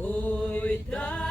ой там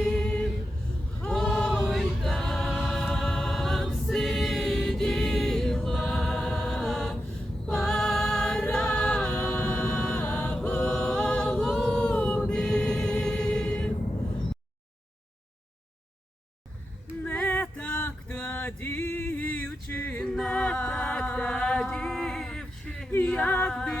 та дівчина, так та дівчина, як би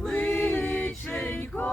величенько,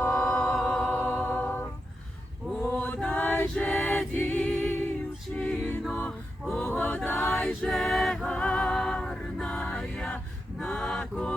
Подай же, дівчино, подай же гарна я на коня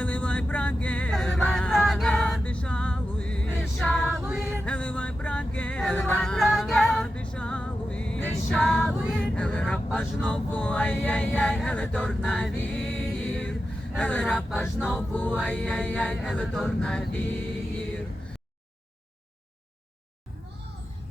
Геливай брагера, Геливай брагер, дишалуй, дишалуй, Геливай брагера, Геливай брагер, дишалуй, дишалуй. Еле рапажнову, ай-яй-яй, еле торнавір, еле рапажнову, ай-яй-яй, еле торнавір.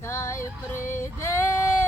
Та й прийде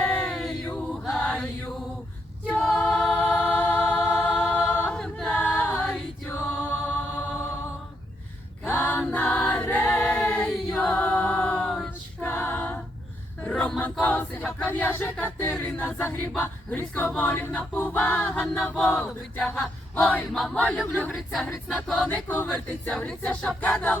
Роман Косичавка в'яже Катерина загріба, Грицько волівна повага на воду тяга. Ой, мамо, люблю Гриця, Гриць на конику вертиться, Гриця шапка до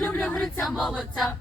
люблю Гриця молодця.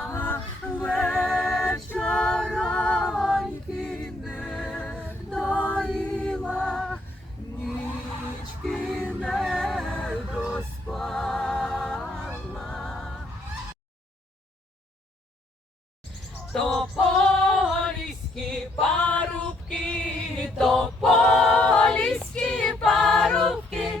Тополіські парубки, тополіські парубки,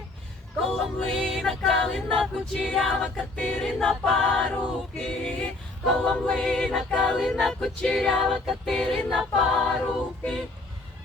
коломлина, калина, кучерява, Катерина парубки, коломлина, калина, кучерява, Катерина парубки,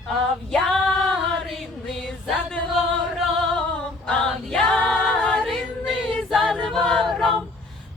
а в ярини за двором, а в ярини за двором.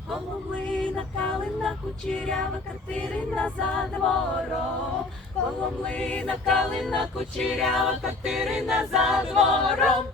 Коломлина, калина, кучерява, картирина за двором. Коломлина, калина, кучерява, картирина за двором.